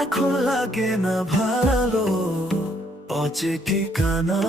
এখন লাগে না ভালো অচে ঠিকানা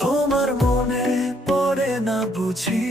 তোমার মনে পড়ে না বুঝি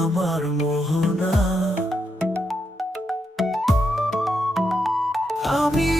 আমার মোহনা। আমি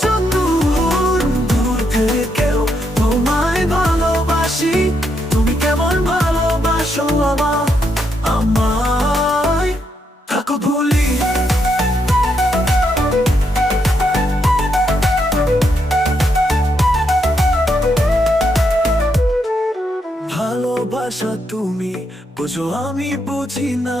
ভালোবাসা তুমি, বুঝো আমি বুঝি না,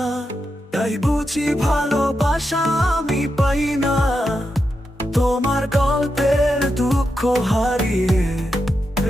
তাই বুঝি ভালোবাসা আমি পাই না। তোমার গল্পের দুঃখ হারিয়ে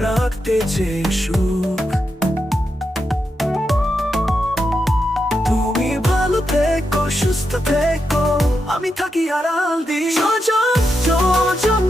রাখতে চেয়ে সুখ। তুমি ভালো থেকো, সুস্থ থেকো, আমি থাকি আড়াল দিই সজন সজন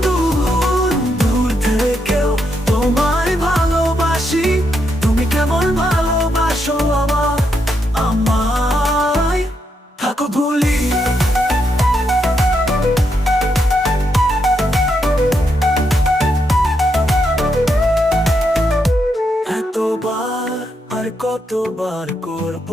কতবার করব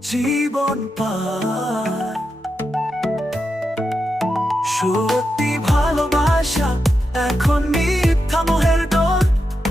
জীবন পার? সত্যি ভালোবাসা এখন মিথ্যা মোহের ডর।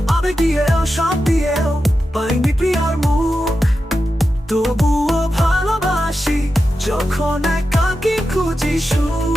আমি দিয়েও সব দিয়েও পাইনি প্রিয়ার মুখ। তবুও ভালোবাসি, যখন একাকি খুঁজি সুখ।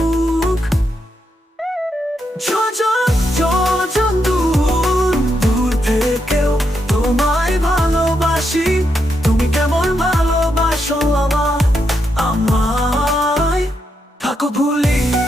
ভুলি